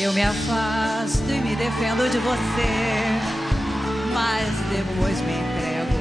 Eu me afasto e me defendo de você, mas depois me entrego.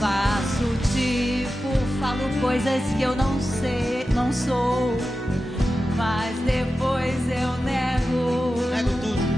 Faço tipo, falo coisas que eu não sei, não sou.